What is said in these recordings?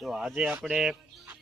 જો આજે આપણે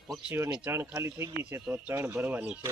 પક્ષીઓની ચણ ખાલી થઈ ગઈ છે તો ચણ ભરવાની છે.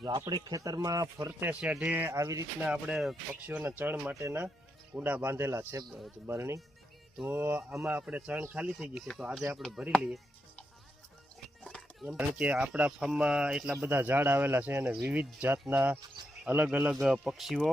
જો આપણે ખેતરમાં ફરતે શેઢે આવી રીતના આપણે પક્ષીઓના ચણ માટેના કુંડા બાંધેલા છે બરણી. તો આમાં આપણે ચણ ખાલી થઈ ગઈ છે તો આજે આપણે ભરી લઈએ. કારણ કે આપણા ફાર્મમાં એટલા બધા ઝાડ આવેલા છે અને વિવિધ જાતના અલગ અલગ પક્ષીઓ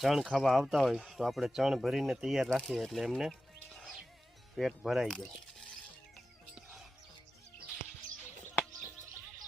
ચણ ખાવા આવતા હોય તો આપણે ચણ ભરીને તૈયાર રાખીએ એટલે એમને પેટ ભરાઈ જાય.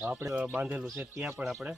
આપણે બાંધેલું છે ત્યાં પણ આપણે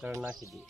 ચણ નાખી દઈએ.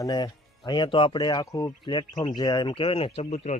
અને અહીંયા તો આપણે આખું પ્લેટફોર્મ જે એમ કહેવાય ને ચબૂતરો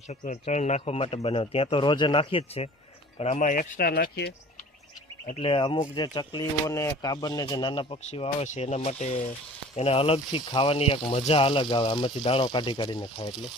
ચણ નાખવા માટે બનાવ્યો ત્યાં તો રોજે નાખીએ જ છે. પણ આમાં એક્સ્ટ્રા નાખીએ. એટલે અમુક જે ચકલીઓ ને કાબરને જે નાના પક્ષીઓ આવે છે, એના માટે એને અલગથી ખાવાની એક મજા અલગ આવે. આમાંથી દાણો કાઢી કાઢીને ખાય એટલે.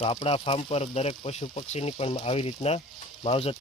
તો આપણા ફાર્મ પર દરેક પશુ પક્ષીની પણ આવી રીતના માવજત